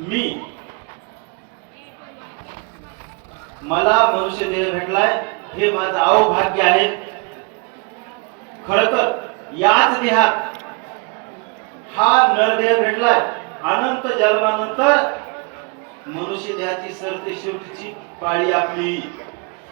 मी. मला मनुष्य देह भेटलाय हे माझं अवभाग्य आहे. खर तर याच देहात हा नरदेह भेटलाय. अनंत जन्मानंतर मनुष्य देहाची सरते शेवटीची पाळी आपली.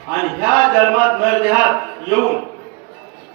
आणि ह्या जन्मात नरदेहात येऊन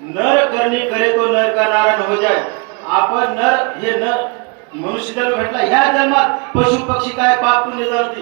नर करणे करे तो नर का नारायण हो जाय. आपण नर हे नर मनुष्य जन्म भेटला ह्या जन्मात पशु पक्षी काय पाप पुण्य जाणते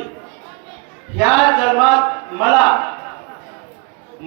ह्या जन्मात मला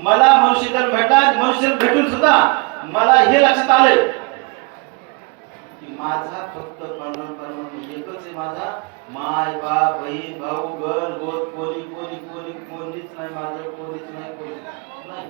मला मनुष्य जन्म भेटला मनुष्य जन्म भेटून सुद्धा मला हे लक्षात आले की माझा फक्त एकच आहे माझा. माय बाप बहीण भाऊ गण गोत कोणी कोणी कोणी कोणीच नाही माझं कोणीच नाही कोणी नाही.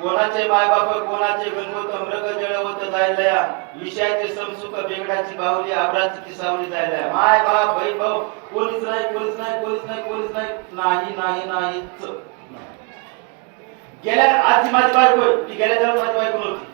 कोणाचे माय बाप कोणाचे गणगोत मृग जळवत जायलया विषयाचे समसुख बेगडाची बाहुली आबराची ती सावली माय बाप भाई भाऊ कोणीच नाही कोणीच नाही कोणीच नाही कोणीच नाही. नाही नाही गेल्या आजची माझी बायको आहे. ती गेल्या जवळ माझी बायको नव्हती.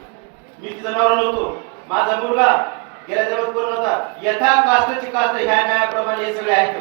मी तिचा नवरा नव्हतो. माझा मुलगा गेल्या जवळ कोण नव्हता? यथा कास्टची कास्ट ह्या न्यायाप्रमाणे हे सगळे आहेत.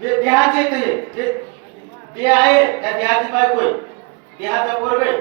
हे देहाचे ते हे. देह आहे त्या देहाची बायको आहे. देहाचा पोरग आहे.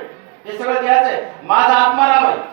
हे सगळं देहाचं आहे. माझा आत्माराम आहे.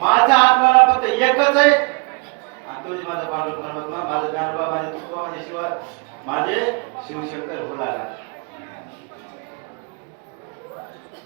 माझा आत्माला फक्त एकच आहे. आणि तो माझा पांडुर परमात्मा माझा ज्ञानबा माझे तुकोबा माझे शिव माझे शिवशंकर बोलायला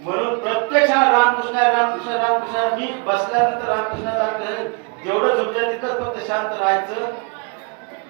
म्हणून प्रत्येक रामकृष्ण आहे, रामकृष्ण रामकृष्ण मी बसल्यानंतर रामकृष्ण रामकृष्ण जेवढं झोपल्या तिथं फक्त शांत राहायचं.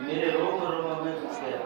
मेरे रोम रोम में घुस गया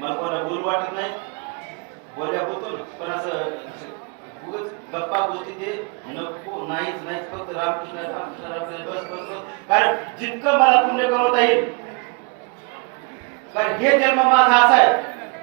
मला कोणा बोल वाटत नाही. बोलल्या बोलतो पण असं उगाच गप्पा गोष्टी ते नको नाहीच नाहीच फक्त रामकृष्ण रामकृष्ण रामकृष्ण बस बस कारण जितकं मला पुण्य कमवता येईल कारण हे जन्म माझा असा आहे.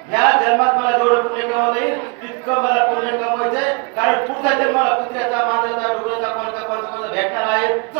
ह्या जन्मात मला जेवढं पुण्य कमवता येईल तितकं मला पुण्य कमवायचंय कारण पुढचा जन्म मला कुत्र्याचा मांजराचा डुकराचा कोणता कोणता कोणता भेटणार आहेच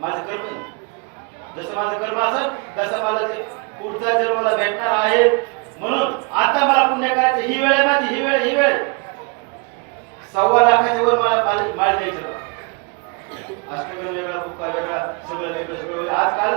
माझं कर्म जसं माझं कर्म असेल तसं मला पुढचा जन्म मला भेटणार आहे. म्हणून आता मला पुण्य करायचं ही वेळ आहे माझी ही वेळ ही वेळ सव्वा लाखाच्या वर मला माल माल द्यायचं अष्टगण वेगळा बुक्का वेगळा सगळं वेगळं सगळं वेगळं. आजकाल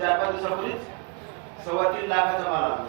चार पाच दिवसापूर्वीच सव्वा तीन लाखाचा माल आला.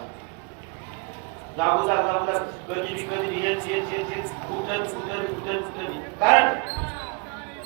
जागो जाग जागो जाग कधी बी कधी बी हेच हेच हेच हेच कुठं कुठं कुठं कुठं कारण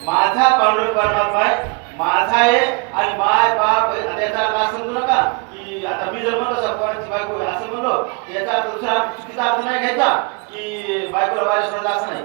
माझा पांडुरंग परमात्मा आहे माझा आहे आणि माय बाप त्याचा अर्थ असं समजू नका की आता मी जर म्हणलो कोणाची बायको असं म्हणलो याचा दुसरा चुकीचा अर्थ नाही घ्यायचा की बायकोला वायरस असं नाही.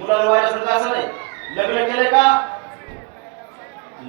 मुलाला वायरस सोडला असं नाही? लग्न केलं का?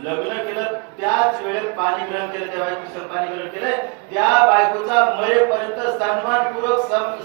लग्न केलं त्याच वेळेत पाणी ग्रहण केलं त्या बायकोचं पाणी ग्रहण केलंय. त्या बायकोचा मरेपर्यंत सन्मानपूर्वक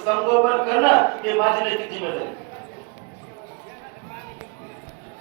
संगोपन करणं हे माझी नैतिक जिम्मेदारी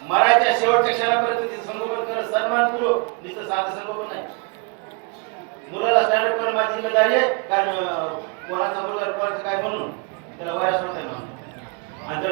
मरायच्या शेवटच्या क्षणापर्यंत तिचं संगोपन करणं सन्मानपूर्वक तिचं साधं संगोपन नाही. मुलाला स्टँडर्ड करणं माझी जिम्मेदारी आहे कारण कोणाचा मुलगा कोणाचं काय म्हणून? त्याला वाया सोडता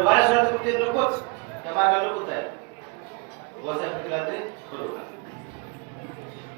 येणार आणि जर ते नकोच त्या मार्गाला नकोच आहे वसाहतीला ते बरोबर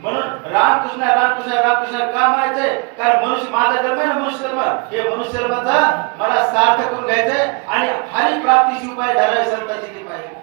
म्हणून रामकृष्ण रामकृष्ण रामकृष्ण का म्हणायचंय कारण मनुष्य माझा धर्म आहे ना मनुष्य धर्म हे मनुष्य धर्माचा मला सार्थ करून घ्यायचंय आणि हरी प्राप्तीची उपाय धरावे संतांची ती पाहिजे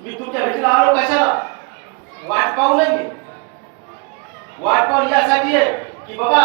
मी तुमच्या भेटीला आलो कशाला? वाट पाहू नाही मी. वाट पाहून यासाठी आहे की बाबा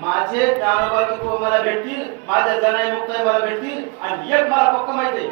माझे ज्ञानोबा की मला भेटतील? माझ्या जनाई मुक्ताई मला भेटतील? आणि एक मला पक्क माहिती आहे.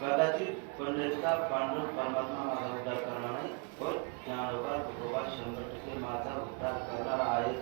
कदाचित पंढरीचा पांडुर परमात्मा माझा उद्धार करणार नाही पण ज्ञानोबा तुकोबा शंभर टक्के माझा उद्धार करणार आहे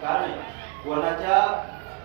कारण आहे कोणाच्या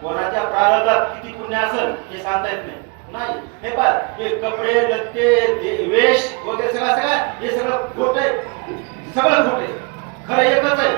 कोणाच्या प्रारंभात किती पुण्य असेल हे सांगता येत नाही. नाही. हे पहा हे कपडे लत्ते दे- वेश वगैरे सगळं सगळं हे सगळं खोट आहे सगळं खोट आहे खरं एकच आहे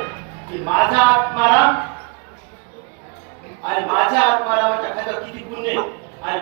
की माझा आत्माराम आणि माझ्या आत्मारामाच्या खात्यावर किती पुण्य आहे आणि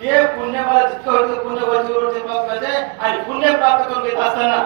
ते पुण्य मला जितकं होतं पुण्य वरची प्राप्त करायचे आणि पुण्य प्राप्त करून घेत असताना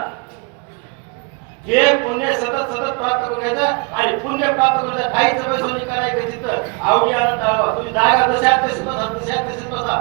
हे पुण्य सतत सतत प्राप्त करून घ्यायचं आणि पुण्य प्राप्त करून घ्यायचं काहीच पैसोनी करायचं तिथं आवडी आनंद आळवा तुम्ही जागा जशा तशी बसा तशा तशीच बसा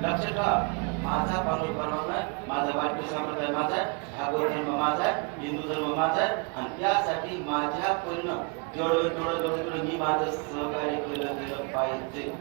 लक्षात ठेवा माझा पांडुरंग परमात्मा आहे माझा वारकरी संप्रदाय माझा आहे भागवत धर्म माझा आहे हिंदू धर्म माझा आहे आणि त्यासाठी माझ्या पूर्ण जेवढं होईल तेवढं जेवढं तेवढं मी माझं सहकार्य केलं गेलं पाहिजे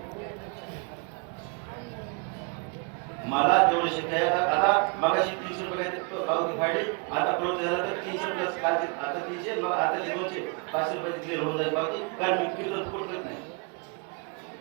मला द्यायला आता आता मगाशी तीनशे रुपये काहीतरी पावती फाडली आता प्रोत झाला तर तीनशे प्लस कालचे आता तीनशे मग आता ते दोनशे. पाचशे रुपयाची क्लिअर होऊन जाईल. पावती कारण मी कीर्तन फुकट करत नाही.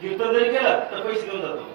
कीर्तन जरी केलं तर पैसे देऊन जातो.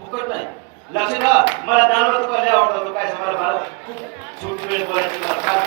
फुकट नाही. लक्ष द्या मला दानवा तुका लय आवडतो. काय सांगा मला? खूप छोटी वेळ बोलायची मला. फार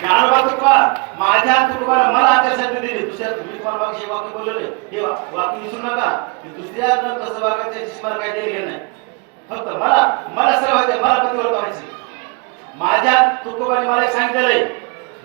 ज्ञानोबा तुका माझ्या तुका मला आचारसंहिता दिली. दुसऱ्या तुम्ही तुम्हाला मागचे वाक्य बोललेले हे वाक्य विसरू नका. दुसऱ्या कसं वागायचं याची मला काही देणं नाही. फक्त मला मला सर्व होते मला पतीवर व्हायचे. माझ्या तुकोबाने मला सांगितलंय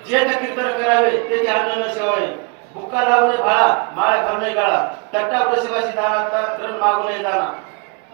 जे ते कीर्तन करावे ते ते अन्न न बुक्का लावून भाळा माळा घालून गाळा. तट्टा प्रशिवाशी दाना तरण मागू नये जाणा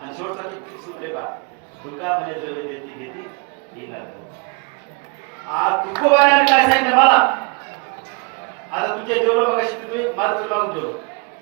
आणि शेवटचा सुटले म्हणजे का बुक्का म्हणे द्रव्य देती घेती येणार आ तुकोबाने काय सांगितलं मला? आता तुमच्या जेवढं मग तुम्ही मार्ग मागून ठेवलं.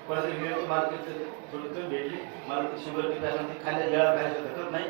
कोणाचं मार्ग मार्केट भेटली. मला शंभर रुपये ती काय म्हणते खाल्ल्या जेळा खायचं हरकत नाही.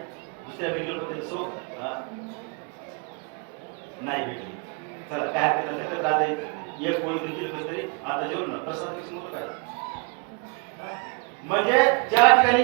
दुसऱ्या भेटलो पण ते सो नाही भेटली. चला काय हरकत नाही तर दादा एक कोणी तरी केलं कसं तरी आता जेवण ना प्रसादपेक्षा मोठं काय म्हणजे ज्या ठिकाणी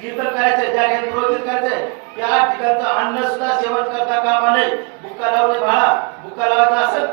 कीर्तन करायचंय ज्या ठिकाणी प्रवचन करायचंय त्या ठिकाणचं अन्न सुद्धा सेवन करता कामा नये. बुक्का लावले भाळा बुक्का लावायचा असेल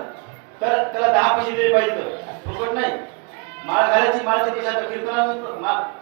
तर त्याला दहा पैसे दिले पाहिजे फुकट नाही. माळ घालायची माळच्या पेक्षा कीर्तनाचं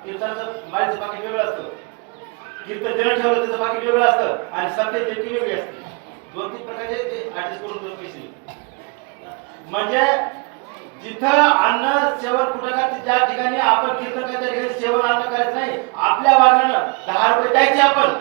कीर्तनाचं माळीचं पाकिट वेगळं असतं. कीर्तन जण ठेवलं त्याचं पाकिट वेगळं असतं. आणि सत्य देखील वेगळी असते. दोन तीन प्रकारचे ते ऍडजस्ट करून दोन पैसे. म्हणजे जिथं अन्न सेवन कुठं ज्या ठिकाणी आपण कीर्तन करायच्या सेवन अन्न करायचं नाही. आपल्या वागण्यानं दहा रुपये द्यायचे आपण.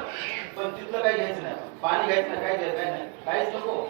पण तिथलं काही घ्यायचं नाही. पाणी घ्यायचं नाही काय घ्यायचं काय नाही. काहीच नको.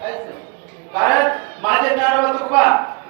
काहीच नाही. कारण माझे ज्ञानोबा तुकोबा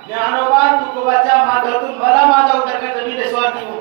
ज्ञानोबा तुकोबाच्या मार्गातून मला माझा उद्धार करायचा मी स्वार्थी हो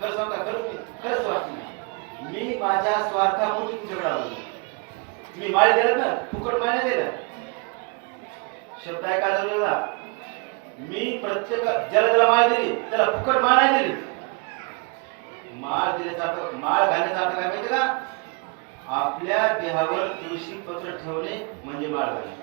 खरं सांगा खरं मी खरं स्वार्थी नाही. मी माझ्या स्वार्थामुळे तुमच्याकडे आलो मी माळ दिलं ना? फुकट माळ नाही दिलं शब्द आहे का झालेला मी प्रत्येक ज्याला ज्याला माळ दिली त्याला फुकट माळ नाही दिली. माळ दिल्याचा अर्थ माळ घालण्याचा अर्थ काय माहिती का? आपल्या देहावर तुळशी पत्र ठेवणे म्हणजे माळ घालणे.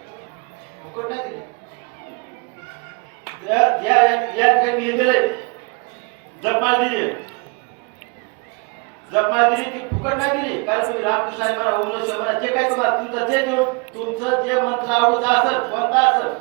फुकट नाही दिली. या- या या ठिकाणी लिहिलेलं आहे जपमाळ दिली. दिली ती फुकट नाही दिली. कारण तुम्ही रामकृष्ण आहे म्हणा ओम जे काय तुम्हाला तुमचं जे देऊ तुमचं जे मंत्र आवडीचा असेल कोणता असेल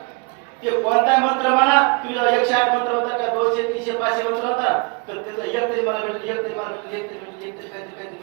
ते कोणता मंत्र म्हणा. तुम्ही एकशे आठ मंत्र होता का दोनशे तीनशे पाचशे मंत्र होता? तर त्याचं एक तरी मला भेटेल एक तरी मला एक तरी भेटेल एक तरी काहीतरी काहीतरी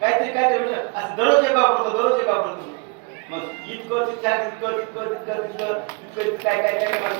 काहीतरी काहीतरी असं दररोज एक वापरतो दररोज एक वापरतो. मग इतकं तितकं तितकं तितकं तितकं तितकं तितकं काय काय काय काय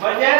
म्हणजे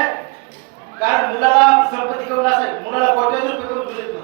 कारण मुलाला संपत्ती करून असेल मुलाला कोट्यावधी रुपये करून दिले ना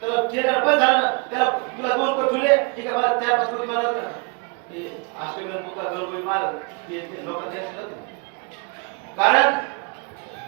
त्याला ते बस झालं त्याला तुला दोन कोटी ठुले ठीक आहे मला चार पाच कोटी मारत ते अष्टगण लोकांच्या कारण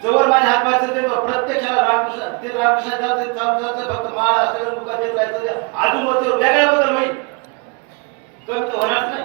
जवळ माझ्या हात पाय ते प्रत्यक्षाला रामकृष्ण ते रामकृष्णाचा जाते चालू फक्त माळ अष्टगण मुखात येत राहायचं अजून वरती वेगळ्या बदल होईल. कमी तर होणारच नाही.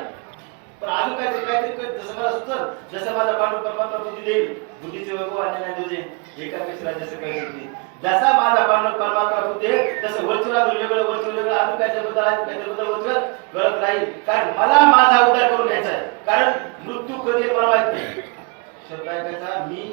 पण अजून काहीतरी काहीतरी कर, जसं मला सुचत जसं माझा पांडू परमात्मा बुद्धी देईल बुद्धीचे वैभव आणि नाही तुझे एकापेक्षा जसं काही होते जसा माझा पांडू परमात्मा बुद्धी तसं वरचूर वेगळं वरचूर वेगळं अजून काहीतरी बद्दल आहे काहीतरी बद्दल वरचूर गळत राहील. कारण मला माझा उद्धार करून घ्यायचा आहे. कारण मृत्यू कधी मला माहीत नाही. शब्द ऐकायचा मी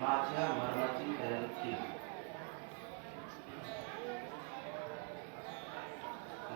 माझ्या मरणाची तयारी केली.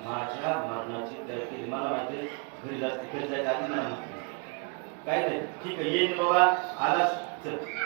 माझ्या मरणाची तयारी केली. मला माहिती घरी जास्त तिकडे जायचं आधी मला काही नाही. ठीक आहे येईन बाबा. आलाच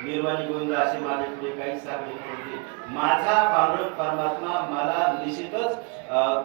निर्वाणी गोविंद असे माझे पुढे काही सागरे माझा पांडुरंग परमात्मा मला निश्चितच अं,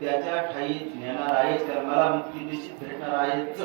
त्याच्या ठाई नेणार आहे तर मला मुक्ती निश्चित भेटणार आहेच.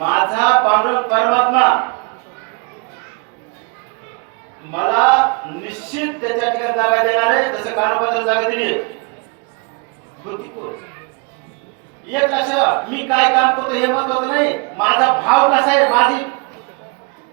माझा पांडुरंग परमात्मा मला निश्चित त्याच्या ठिकाणी जागा देणार आहे जसं कानोबाला जागा दिली एक असं मी काय काम करतो हे महत्वाचं नाही. माझा भाव कसा आहे माझी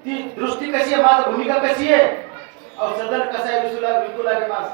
ती दृष्टी कशी आहे माझी भूमिका कशी आहे? अहो सदन कसा आहे विसू लागे विकू लागे मास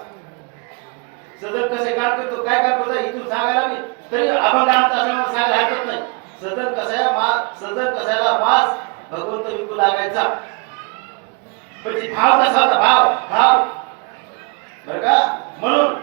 सदन कसे काम करतो काय काम करतो इथून सांगायला मी तरी अभंग आमचा असल्यामुळे सांगायला हरकत नाही. सदन कसाया मा सदन कसायला मास भगवंत विकू लागायचा. पण ती भाव कसा होता? भाव भाव. बर का? म्हणून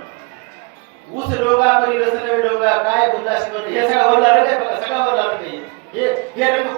ऊस डोगा परी रसन डोगा काय बोलला हे सगळं वरला रे बघा हे वरला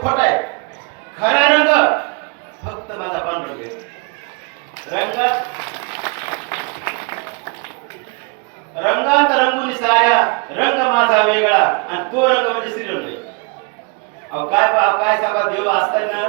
खोटा आहे. खरा रंग फक्त माझा पांढरा रंग? रंगात रंगात रंगून साऱ्या रंग माझा वेगळा आणि तो रंग म्हणजे श्रीरंग आहे. अहो काय बा काय सांगा देव असताना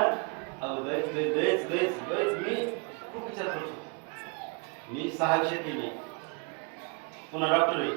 अहो लयच लय लयच लयच लयच मी खूप विचार करतो. मी सहा विषय केले. पुन्हा डॉक्टर आहे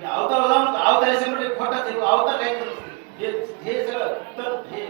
हे अवतार जाऊन अवतार म्हणजे खोटाच आहे. अवतार काय करत हे हे सगळं तर हे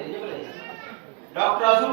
डॉक्टर असून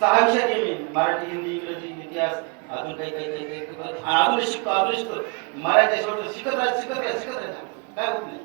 सहा विषय केले. मराठी हिंदी इंग्रजी इतिहास अजून काही काही काही काही अजून शिकतो अजून शिकतो. मराठी शेवट शिकत राहत शिकत राहत शिकत राहत काय काय होत नाही.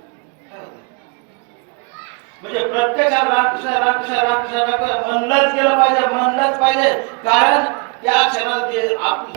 म्हणजे प्रत्येकाला रामकृष्ण रामकृष्ण रामकृष्ण रामकृष्ण म्हणलंच गेलं पाहिजे म्हणलंच पाहिजे. कारण त्या क्षणात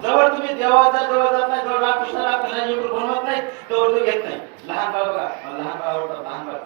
जवळ तुम्ही देवाचा जवळ जात नाही जवळ रामकृष्ण रामकृष्ण बनवत नाही तेवढं तो घेत नाही. लहान बाळ बघा लहान बाळ आवडतात लहान बाळ.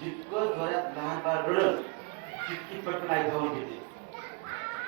जितकं घरात लहान बाळ रडल तितकी पटकन आई धावून घेते.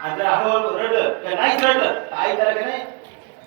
आणि जर हळूहळू रडलं किंवा नाहीच रडलं तर आई त्याला की नाही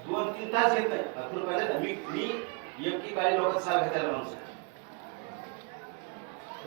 दोन तीन तास घेत नाही. पाहिजे मी मी एकी काही लोक साल घेतायला माणूस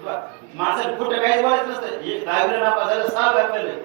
आहे. बघा, खोटं काहीच बोलायचं नसतं. एक दहावीला नापास झालं साल घातलेलं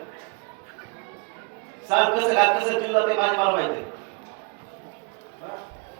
साल कसं घात कसं किल्ला ते माझी मला माहिती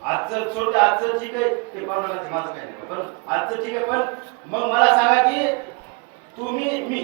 आजचं छोट आजचं ठीक आहे. ते पाहुण्याचं माझं काही नाही. पण आजचं ठीक आहे पण मग मला सांगा की तुम्ही मी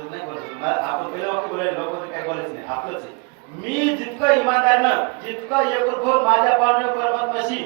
नाही बोलायचं. आपण पहिलं वाक्य बोलायला लोक काय बोलायचं नाही. आपलंच आहे. मी जितकं इमानदारनं जितकं एकरूप माझ्या पाहुण्या परमात्माशी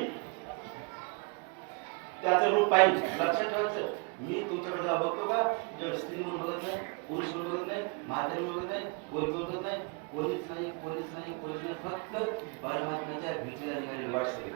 त्याचं रूप पाहिजे. लक्षात ठेवायचं. मी तुमच्याकडे बघतो का? जेव्हा स्त्री म्हणून बघत नाही पुरुष म्हणून बघत नाही म्हातारी म्हणून बघत नाही पोरी बघत नाही. कोणीच नाही कोणीच नाही कोणीच नाही फक्त परमात्म्याच्या भीतीला निघाली वाटते.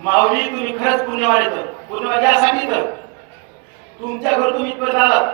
माऊली तुम्ही खरंच पुण्यवान येतं पुण्यवान यासाठी तर. तुमच्या घर तुम्ही इथपर्यंत आलात.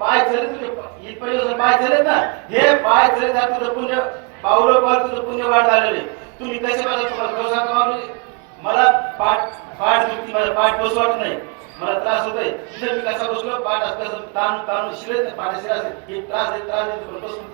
पाय चले तुझे इथपर्यंत पाय चलेत ना हे पाय चले जा तुझं पुण्य पावलं पावलं तुझं पुण्य वाढ झालेले तुम्ही कसे पाहिजे तुम्हाला? खरं सांगतो मला पाठ पाठ दुखती मला पाठ बसू वाटत नाही. मला त्रास होतोय. तिथे मी कसा बसलो? पाठ असं ताण ताण शिरत नाही पाठ शिरा हे त्रास आहे त्रास देत बसून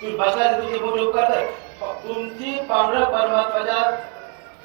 तुम्ही बसला तुमचे मोठे उपकार तर तुमची पांढऱ्या परमात्माच्या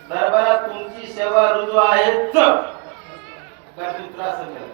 दरबारात तुमची सेवा रुजू आहे. कारण तुम्ही त्रास सहन केला.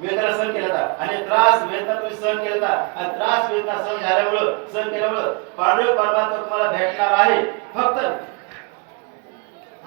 वेदना सहन केला होता. आणि त्रास वेदना तुम्ही सहन केला होता. आणि त्रास वेदना सहन झाल्यामुळं सहन केल्यामुळं पांढरे परमात्मा तुम्हाला भेटणार आहे. फक्त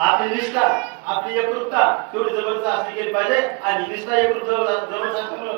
आपली निष्ठा आपली एकरूपता तेवढी जबरदस्त असली गेली पाहिजे आणि निष्ठा एकरूप जबरदस्त असल्यामुळं.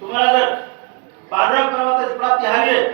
तुम्हाला जर पांडव परमात्माची प्राप्ती हवी आहे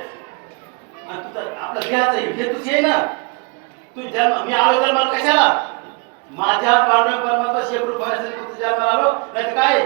आणि तुझा आपला देहाचं हे तुझी आहे ना. तू जन्म मी आलो जन्माला कशाला? माझ्या पांडव परमात्मा शेकडो होण्यासाठी फक्त जन्माला आलो? नाही काय?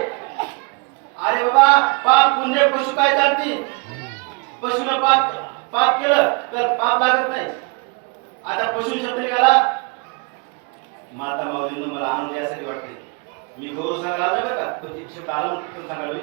अरे बाबा पाप पुण्य पशु काय चालतील? पशुनं पाप पाप केलं तर पाप लागत नाही. आता पशु शब्द निघाला माता माऊलीनं मला आनंद यासाठी वाटते मी गौरव सांगायला आलोय बरं का? पण शब्द आला पण सांगायला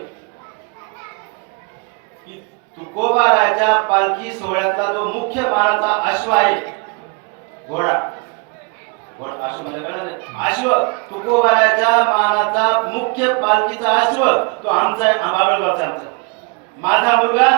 की तुकोबा राजा पालखी सोहळ्यातला जो मुख्य बाणाचा अश्व आहे घोडा. घोडा अश्व म्हणजे कळलं अश्व तुकोबाराच्या मानाचा मुख्य पालखीचा अश्व तो आमचा आहे बाबळगावचा आमचा. माझा मुलगा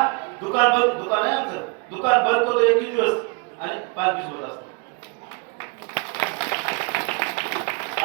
दुकान बंद दुकान आहे आमचं. दुकान बंद करतो एक दिवस. आणि पालखी सोबत असतो.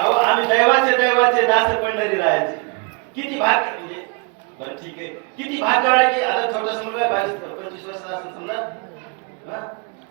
अहो आम्ही दैवाचे दैवाचे दास पंढरी राहायचे. किती भाग म्हणजे? बरं ठीक आहे. किती भाग करायचे? आता छोटासा मुलगा बावीस पंचवीस वर्षाचा असेल समजा.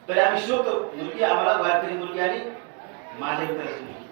तरी आम्ही शोधतो. मुलगी आम्हाला वारकरी मुलगी आली माझ्या मित्राची मुलगी.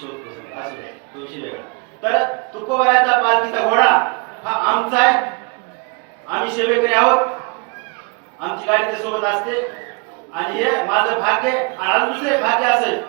शोधतो असं तो विषय वेगळा. तर तुकोबाराचा पालखीचा घोडा हा आमचा आहे. आम्ही सेवेकरी आहोत. आमची गाडी त्या सोबत असते. आणि हे माझं भाग्य आणि दुसरे भाग्य असेल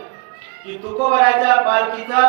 की तुकोबराच्या पालखीचा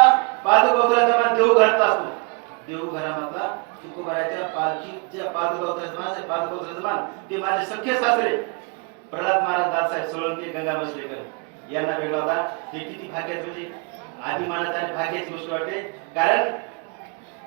पादुकोत्राचा मान देवघरात असतो. देवघरामधला तुकोबराच्या पालखीच्या पादुकोत्राचा मान पादुकोत्राचा मान ते माझे सख्य सासरे. प्रल्हाद महाराज दासाहेब सोळंके गंगा बसलेकर. यांना वेगळा होता हे किती भाग्याचं म्हणजे अभिमानाचा आणि भाग्याची गोष्ट वाटते. कारण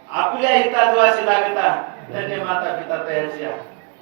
आपल्या हिता जो असे लागता. धन्य माता पिता तयाची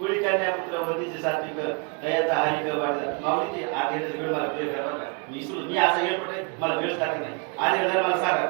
कुळी कन्या पुत्र वधीचे सात्विक दयाचा हरिक वाढला माऊली ते आधी वेळ मला वेळ मी असं वेळ मला वेळ टाकत नाही. आधी सांगा.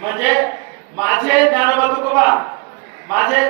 म्हणजे माझे ज्ञानोबा तुकोबा माझे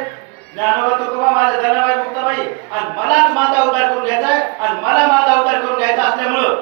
ज्ञानोबा तुकोबा माझे धनाबाई मुक्ताबाई आणि मलाच माझा उतार करून घ्यायचा आहे आणि मला माझा उतार करून घ्यायचा असल्यामुळं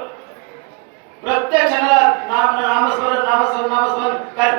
प्रत्येक क्षणाला नाम नामस्मरण नामस्मरण नामस्मरण कारण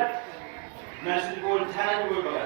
नरसिंह गोळ छानाची गोळ बघा.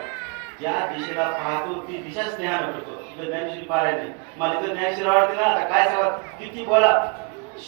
अतिशय स्नेहानं करतो तिथं ज्ञानशील पाहायची मला इथं ज्ञानशील आवडते ना? आता काय सांगा? किती बोला?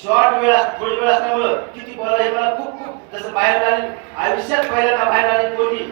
शॉर्ट वेळ अस- थोडी वेळ असल्यामुळं किती बोला? हे मला खूप खूप जसं बाहेर आले आयुष्यात पहिल्यांदा बाहेर आली पोरगी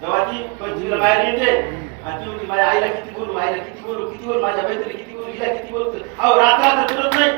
जेव्हा ती पंचवीला बाहेर येते आणि ती म्हणते माझ्या आईला किती बोलू? आईला किती बोलू? किती बोलू? माझ्या मैत्रिणी किती बोलू? हिला किती बोलतो अहो रात्र रात्र बोलत नाही.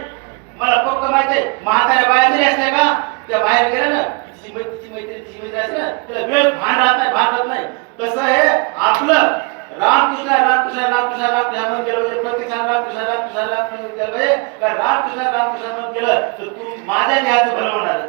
मला पक्क माहिती आहे. म्हाताऱ्या बाहेर जरी असल्या का? त्या बाहेर गेल्या ना तिची मैत्री तिची मैत्री तिची मैत्री असते ना तिला वेळ भान राहत नाही भान राहत नाही. कसं आहे? आपलं रामकृष्ण रामकृष्ण रामकृष्ण रामकृष्ण म्हणून गेलं म्हणजे प्रत्येक रामकृष्ण रामकृष्ण रामकृष्ण केलं पाहिजे. का रामकृष्ण रामकृष्ण म्हणून गेलं तर तू माझ्या देहाचं भलं होणार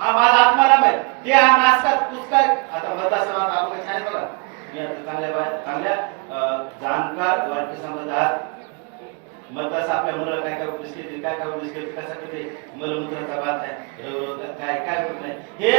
हा माझा आत्माराम आहे. ते हा नाचतात पुस्तक आता मतदारसंघात आपण छान आहे बघा. मी आता चांगल्या चांगल्या जाणकार वाटते समाज आहात मतदास आपल्या मुलाला काय काय उपदेश केले काय काय उपदेश केले कसा करते मलमूत्राचा बात आहे रव- काय काय होत नाही. हे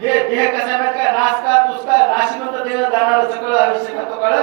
हे देह कसा माहीत का? नाचका पुसका नाशिवंत देह जाणार सगळं आयुष्य का तो काळ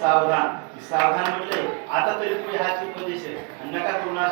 सावधान सावधान म्हटले आता तरी तुम्ही हाच उपदेश आहे. नका करू नाश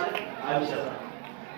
आयुष्याचा.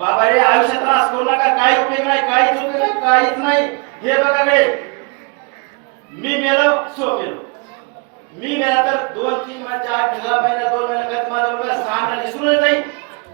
बाबा रे आयुष्यात त्रास करू नका. काही उपयोग नाही काहीच उपयोग नाही काहीच नाही. हे बघा रे. मी मेलो सो मेलो. मी मेला तर दोन तीन महिना चार दहा महिना दोन महिना करत माझा मुलगा सहा महिना विसरून जाईल.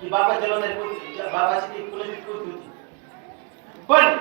की बाबा जन्मदारी नाही बाबाची ती कुणाची कोणती होती. पण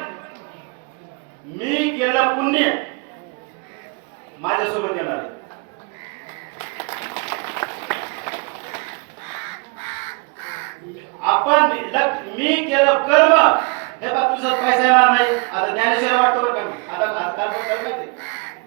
मी केलं पुण्य माझ्यासोबत येणार आहे. आपण मी केलं कर्म. हे बघ तुझा पैसा येणार नाही. आता ज्ञानेश्वर वाटतो बरं का मी. आता आता काय माहिती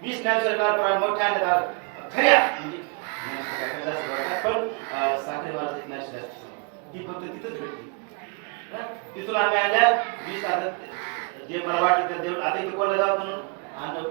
वीस ज्ञानेश्वर काल मोठ्या खऱ्या. म्हणजे पण अं, एक ती फक्त तिथंच भेटली. तिथून आम्ही आल्या वीस आता जे मला वाटलं ते देऊन आता इथे कोणाला जाऊ म्हणून? आणणं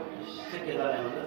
शक्य झालं नाही म्हणलं.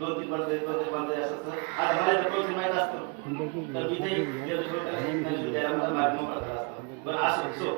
दोन तीन पंधरा दोन तीन पंधरा असं आता मला इथं प्रोसेस माहीत असतं. तर मी ते मार्ग मोकळा झाला बरं असं सो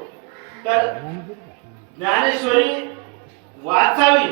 तर ज्ञानेश्वरी वाचावी.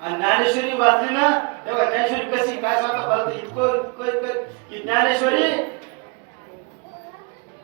आणि ज्ञानेश्वरी वाचली ना तेव्हा ज्ञानेश्वरी कशी काय सांगता मला इतकं इतकं इतकं. की ज्ञानेश्वरी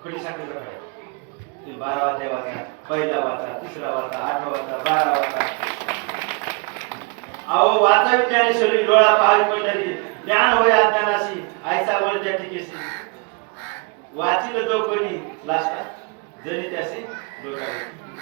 खडी साखरेचा काय ते बारा वाजता वाचा पहिला वाचा तिसरा वाचा आठवा वाचा बारा वाचा. अहो वाचावी ज्ञानेश्वरी डोळा पहावी पंढरी ज्ञान होय अज्ञानाशी आयसा वळ त्या ठिकेशी वाचिल जो कोणी लास्टा जरी त्याशी डोळा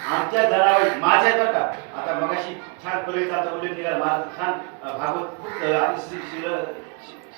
आमच्या जनावर माझ्या तर का? आता मगाशी छान परिचाचा उल्लेख निघाला मला छान भागवत खूप अं,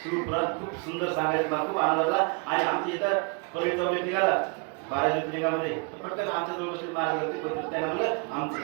शिवपुराण खूप सुंदर सांगायचं मला खूप आनंद झाला. आणि आमच्या इथं कलेचा उल्लेख निघाला. बारा ज्योतिर्लिंगामध्ये. पटकन आमच्या जवळ बसले महाराज होते. त्यांना म्हणलं आमचं.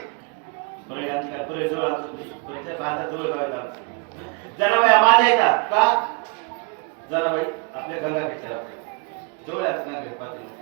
बरं काय पुरे जवळ आमचं भारतात जवळ गाव आहे आमचं जनाबाई माझ्या येतात का? जनाबाई आपल्या गंगा खेळच्या जवळ आहेत गंगा पाटील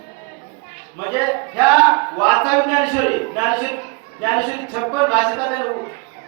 म्हणजे ह्या वाचा ज्ञानेश्वरी ज्ञानेश्वरी ज्ञानेश्वरी छप्पन भाषेचा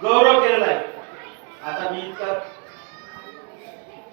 गौरव केलेला आहे. आता मी इतका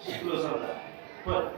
शिकलो समजा. पण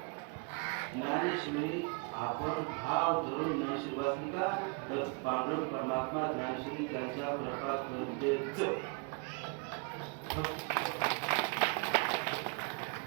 ज्ञानेश्वरी आपण भाव धरून ज्ञानेश्वरी वाचली का? तर पांडुरंग परमात्मा ज्ञानेश्वरी त्यांच्या प्रकाश करूच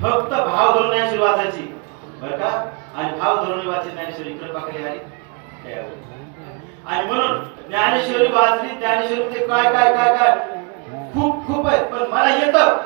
फक्त भाव धरून ज्ञानेश्वरी वाचायची. बरं का? आणि भाव धरून वाचायची ज्ञानेश्वरी. इकडे पाकडे आली. आणि म्हणून ज्ञानेश्वरी वाचली ज्ञानेश्वरी ते काय काय काय काय? खूप खूप आहे पण मला येतं.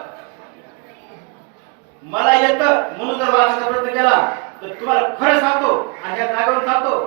मला येतं. म्हणून जर वाचायचा प्रयत्न केला तर तुम्हाला खरं सांगतो आणि ह्या जागेवर सांगतो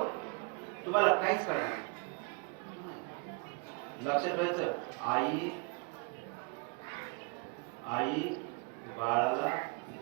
तुम्हाला काहीच कळणार नाही. लक्षात ठेवायचं आई आई बाळाला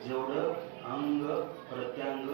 जेवढं अंग प्रत्यंग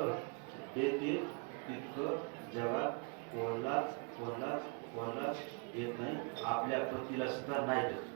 देतील तितकं जगात कोणालाच कोणालाच कोणालाच येत नाही आपल्या पतीला सुद्धा नाही देत.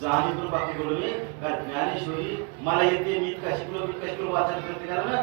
जाणी पण बाकी बोलू मी कारण ज्ञानेश्वरी मला येते मी इतका शिकलो मी इतका शिकलो वाचायला प्रयत्न केला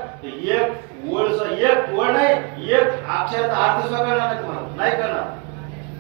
एक ओळ एक ओळ नाही एक अक्षराचा अर्थ सुद्धा करणार नाही तुम्हाला. नाही करणार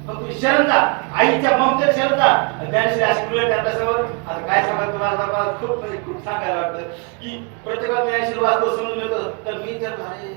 पण तुम्ही शरण जा. आईच्या ममतेत शरण जा. ज्ञानेश्वरी अशी मुलं त्यांच्यासमोर. आता काय सांगा तुम्हाला? मला खूप म्हणजे खूप सांगायला वाटतं की प्रत्येकाला ज्ञानेश्वरी वाचतो समजून येतो तर मी तर अरे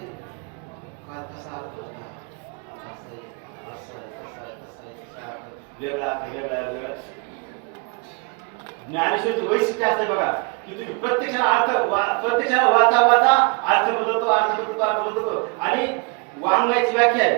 काय कसा अर्थ होता? वेगळा वेगळा वेगळा आहे. वैशिष्ट्य असते बघा की तुम्ही प्रत्यक्षाला अर्थ प्रत्यक्षाला वाचा वाचा अर्थ बदलतो अर्थ बदलतो अर्थ बदलतो आणि वाङ्मयाची व्याख्या आहे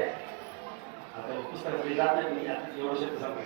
आता मी जात नाही मी एवढं शब्द सांगतो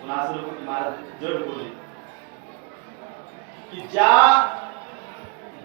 पुन्हा असं नको महाराज जड बोलले की ज्या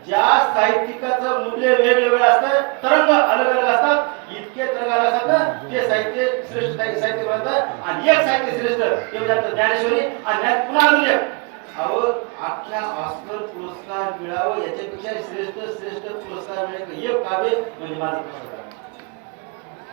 ज्या साहित्यिकाचं मूल्य वेगवेगळं असतं तरंग अलग अलग असतात इतके तरंग अलग असतात ते साहित्य श्रेष्ठ साहित्य म्हणतात आणि एक साहित्य श्रेष्ठ ते म्हणजे ज्ञानेश्वरी आणि ज्ञान पुन्हा अजून अहो आख्या ऑस्कर पुरस्कार मिळावं याच्यापेक्षा श्रेष्ठ श्रेष्ठ पुरस्कार मिळेल हे काव्य म्हणजे माझं पुस्तक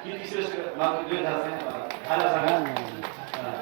किती श्रेष्ठ? झाला सांगा. मला. सांगा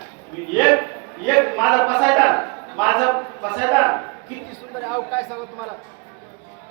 एक एक माझा पसायदान माझा पसायदान किती सुंदर आहे. अहो काय सांगू तुम्हाला?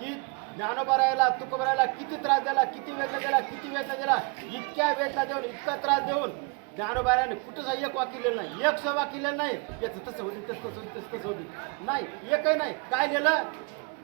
की ज्ञानोबारायला तुकोबरायला किती त्रास दिला किती वेदना दिला किती वेदना दिला इतक्या वेदना देऊन इतका त्रास देऊन ज्ञानोबारायने कुठंच एक वाक्य लिहिलं नाही. एक सवा केलेलं नाही. याचं तसं होती तसं तसं होती तसं तसं होती नाही एकही नाही. काय लिहिलं?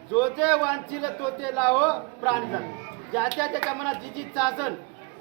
जो जे वांचिल तो ते लाव प्राणी झालं ज्याच्या त्याच्या मनात जी जी चाचण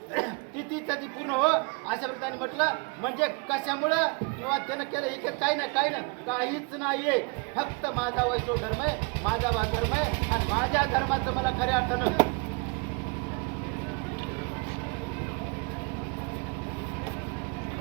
ती ती त्याची पूर्ण हो. अशा प्रकारे म्हटलं म्हणजे कशामुळं? किंवा त्यानं केलं हे काही नाही काही नाही. काहीच नाहीये. फक्त माझा वैष्णव धर्म आहे माझा वा धर्म आहे आणि माझ्या धर्माचं मला खऱ्या अर्थानं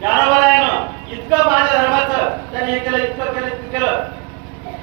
इतकं माझ्या धर्माचं त्याने हे केलं इतकं केलं इतकं केलं.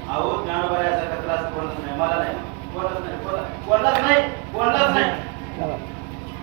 अहो ज्ञानोबारायाचा त्रास कोणच नाही मला नाही कोणच नाही कोणा- कोणालाच नाही कोणालाच नाही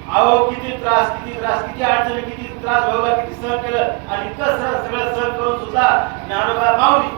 अहो किती त्रास किती त्रास किती अडचणी किती त्रास भोगला किती सहन केलं आणि इतकं सहन सगळं सहन करून सुद्धा ज्ञानोबा माऊली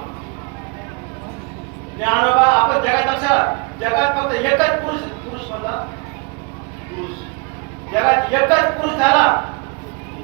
ज्ञानोबा आपण जगात लक्षात जगात फक्त एकच पुरुष पुरुष म्हणता पुरुष जगात एकच पुरुष झाला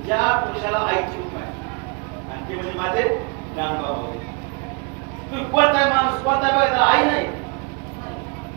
ज्या पुरुषाला आईची रूप आहे. आणि ते म्हणजे माझे ज्ञानोबा माऊली तुम्ही माणूस कोणता बघायचा आई नाही.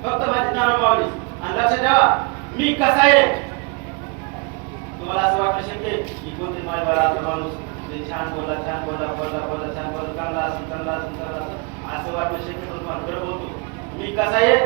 फक्त माझी ज्ञानोबा आणि लक्षात ठेवा मी कसा आहे? तुम्हाला असं वाटलं शक्य की कोणते माझ्या बाळाचा माणूस ते छान बोलला छान बोलला बोलला बोलला छान बोलला चांगला असं चांगला असं चांगला असं असं वाटलं शक्य पण तुम्हाला खरं बोलतो. मी कसा आहे?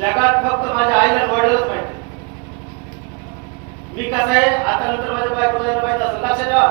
जगात फक्त माझ्या आईला वडिलच पाहिजे. मी कसं आहे? आता नंतर माझ्या बायको जायला माहीत असं लक्षात ठेवा.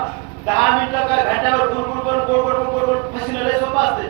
दहा मिनिटं काय घंट्यावर गुड गुड करून गोड गोड गोड गोड लय सोपं असते.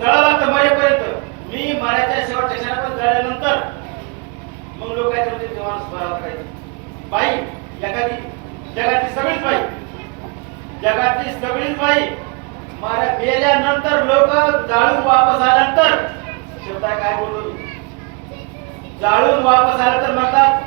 जळा लागतं मरेपर्यंत. मी मरायच्या शेवटच्या क्षणापर्यंत जळल्यानंतर मग लोक काय करते तेव्हा काय बाई एखादी जगातली सगळीच बाई. जगातली सगळीच बाई मारा गेल्यानंतर लोक जाळून वापस आल्यानंतर शेवटा काय बोलतो जाळून वापस आल्यानंतर म्हणतात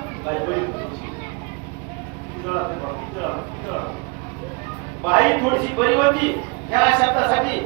बाई थोडीशी बरी होती. ह्या शब्दासाठी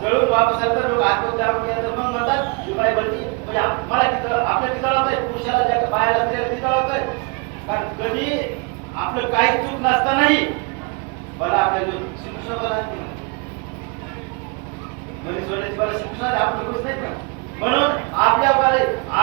जळून वापस आलं तर लोक आत्महत्या केल्या मग म्हणतात ही बाई बरी. म्हणजे मला तिथं आपल्या किती आहे पुरुषाला ज्या बाहेर तिथं किती आहे कारण कधी आपलं काही चूक नसतानाही मला आपल्या जो श्रीकृष्ण बला म्हणजे सोन्याची मला श्रीकृष्ण आपण खुश नाही का? म्हणून आपल्या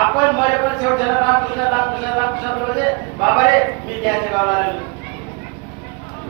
आपण मरेपर्यंत शेवटच्या रामकृष्ण रामकृष्ण रामकृष्ण म्हणजे बाबा रे मी त्याच्या गावाला आलेलो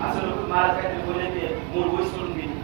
असं लोक महाराज काहीतरी बोलले ते मूळ गोष्ट सोडून गेली.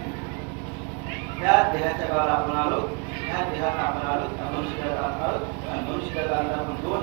त्या देहाच्या गावाला आपण आलो त्या देहात आपण आलो त्या मनुष्याला आपण आलो त्या मनुष्याला आपण दोन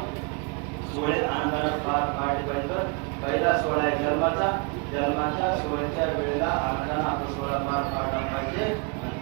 सोहळे आनंदाला पार पाडले पाहिजे. पहिला सोहळा आहे जन्माचा जन्माच्या सोहळ्याच्या वेळेला आनंदानं आपण सोहळा पार पाडला पाहिजे.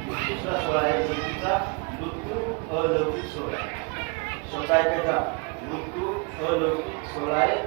दुसरा सोहळा आहे मृत्यूचा अलौकिक सोहळा. शब्द ऐकायचा मृत्यू अलौकिक सोहळा आहे.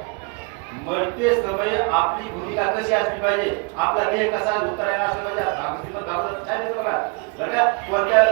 मरते समय आपली भूमिका कशी असली पाहिजे? आपला देह कसा उतरायला असला पाहिजे. भागवतीत भागवत छान येतं बघा. बघा कोणत्या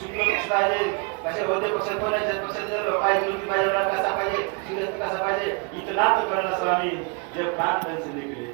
शुक्ल पक्ष पाहिजे कशा कोणत्या पक्षात कोणाच्या पक्षात जर पाहिजे मुलगी पाहिजे कसा पाहिजे? सूर्य कसा पाहिजे? इतना तो करणं स्वामी. जे प्राण त्यांचे निघले.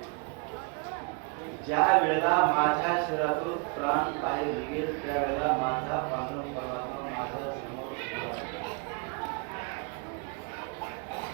ज्या वेळेला माझ्या शरीरातून प्राण बाहेर निघेल त्यावेळेला माझा पांडव परमात्मा माझ्यासमोर उभा आहे.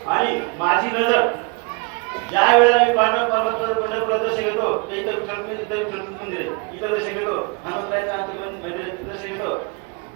आणि माझी नजर ज्या वेळेला मी पांडव पर्वत पंढरपूर दर्शन घेतो ते इथं विठ्ठल मंदिर इथं दर्शन घेतो हनुमंतरायचं अंतर्गत मंदिर दर्शन घेतो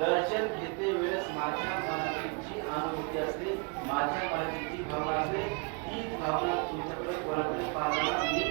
दर्शन घेते वेळेस माझ्या मनाची अनुभूती असते माझ्या मनाची भावना असते ती भावना तुमच्याकडे कोणाकडे पाहताना मी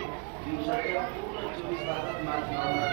दिवसाच्या पूर्ण चोवीस तासात माझी भावना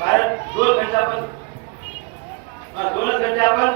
कारण दोन घंटा आपण दोनच घंटे आपण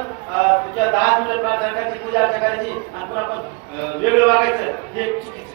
तुझ्या दहा मिनिट पाच घंटाची पूजा अर्चा करायची आणि पण आपण वेगळं वागायचं हे चुकीचं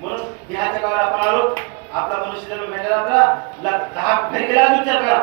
म्हणून देहाच्या गावाला आपण आलो. आपला मनुष्य जन्म भेटला आपला दहा घरी गेला विचार करा.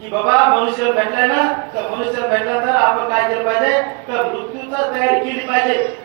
की बाबा मनुष्य भेटलाय ना तर मनुष्य भेटला तर आपण काय केलं पाहिजे? तर मृत्यूचा तयारी केली पाहिजे.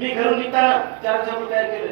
मी घरून निघताना चार शब्द तयार केले.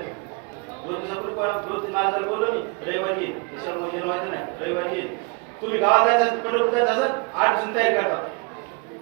दोन दिवसापूर्वी दोन तीन मला बोललो मी. रविवारी येईल. त्याच्यावर मग नाही. रविवारी येईल. तुम्ही गावात जायचं पंढरपूर जायचं असं आठ दिवसांनी तयारी करतात.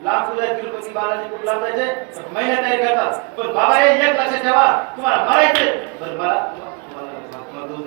लांब तुझ्या तिरुपती बालाजी खूप लांब जायचे महिना तयारी करतात. पण बाबा हे एक लक्षात ठेवा. तुम्हाला मरायचे बरं मला तुम्हाला दोन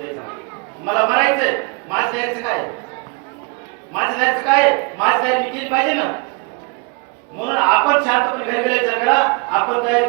मला मरायचे माझं जायचं काय? आहे? माझं काय? आहे? तयारी मी केली पाहिजे ना? म्हणून आपण शांतपणे घरी गेले जगाला आपण तयारी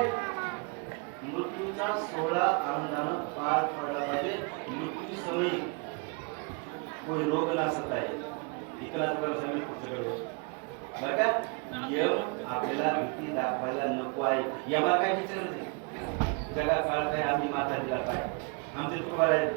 मृत्यूचा सोहळा आनंदानं पार पडला पाहिजे. मृत्यू समयी कोणी रोग नसत आहे. इकडला तुम्हाला सांगितलं बरं का? यम आपल्याला भीती दाखवायला नको आहे. यमा काय विचारत जगा काळ काय आम्ही माथा दिला पाहिजे. आमचे तुकोबार आहेत.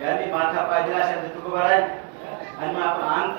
यांनी माथा पाय दिला अशा तुकोबार आहेत. आणि मग आपण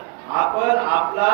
आपण आपला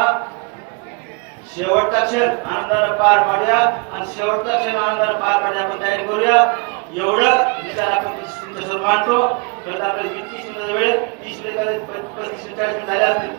शेवटचा क्षण आनंदाला पार पाडूया. आणि शेवटचा क्षण आनंदाला पार पाडूया आपण तयारी करूया. एवढं विचार आपण सुंदर मांडतो. तर आपल्याला वीस तीस मिनिटाचा वेळ तीस मिनिट पस्तीस चाळीस मिनिट झाले असतील.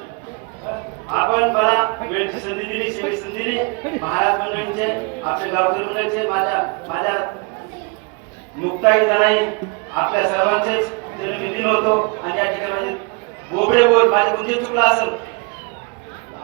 आपण मला वेळची संधी दिली सेवेची संधी दिली. महाराज मंडळींचे आपल्या गावकरी मंडळींचे माझ्या माझ्या मुक्ताई जणाई आपल्या सर्वांचेच जन्मदिन होतो. आणि या ठिकाणी माझे बोबडे बोल माझे कोणते चुकला असेल.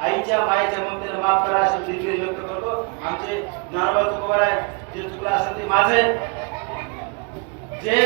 आईच्या मायेच्या ममतेला माफ करा असे दिलगिरी व्यक्त करतो. आमचे ज्ञानोबा तुकोबर आहे जे चुकलं असेल ते माझे. जे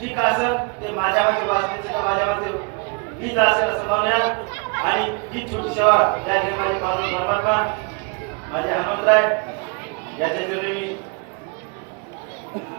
ठीक असं ते माझ्या मागे वाचण्याचे का माझ्या मागे हीच असेल असं म्हणूया आणि ही छोटी सेवा या ठिकाणी माझे पावन परमात्मा माझे हनुमंतराय याच्या चरणी मी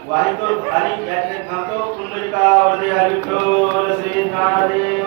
वाहितो आणि या ठिकाणी थांबतो. पुंडलिका वरदे हरिविठ्ठल श्री नादेव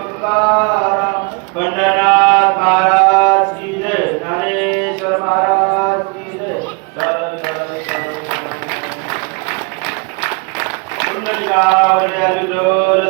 पंढरनाथ महाराज की जय. ज्ञानेश्वर महाराज.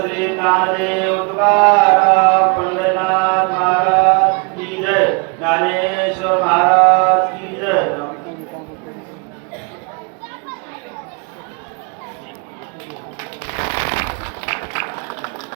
श्री कानदेव तुकाराम